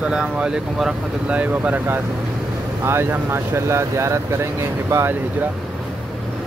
अस्सलाम वालेकुम वरहमतुल्लाहि वबरकातुहू आज हम माशाल्लाह ज़्यारत करेंगे हिबा अल हिजरा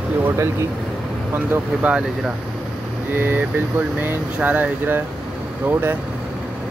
की होटल की फंदुक हिबा अल हिजरा। ये बिल्कुल मेन शारा हिजरा रोड है,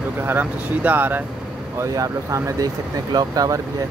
जो कि हरम से सीधा आ रहा है, और ये आप लोग सामने देख सकते हैं क्लॉक टावर भी है।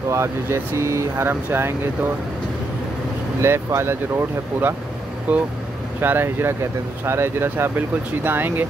तो आप जो जैसी हरम से आएँगे तो लेफ़्ट वाला जो रोड है पूरा को शारा हिजरा कहते हैं। तो शारा हिजरा से आप बिल्कुल सीधा आएँगे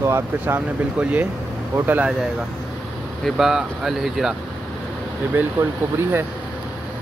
तो आपके सामने बिल्कुल ये होटल आ जाएगा। हिबा अल हिजरा। ये बिल्कुल कुबरी है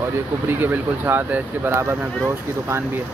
और ये कुबरी के बिल्कुल साथ है, इसके बराबर में ब्रोश की दुकान भी है।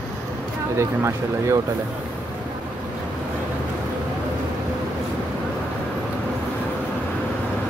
ये देखें माशाल्लाह, ये होटल है।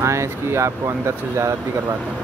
आए इसकी, आपको अंदर से ज़्यादा भी करवाता हूँ।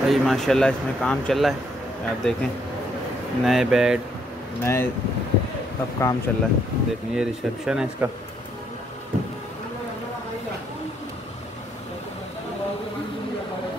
भाई, माशाल्लाह, इसमें काम चल रहा है। आप देखें, नए बेड, नए, सब काम चल रहा है। देखें, ये रिसेप्शन है इसका।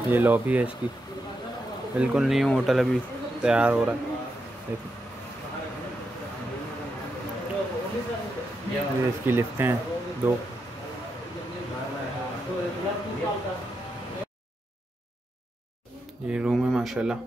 ये लॉबी है इसकी। बिल्कुल न्यू होटल अभी तैयार हो रहा है। ये इसकी लिफ्टें हैं, दो। ये रूम है, माशाल्लाह।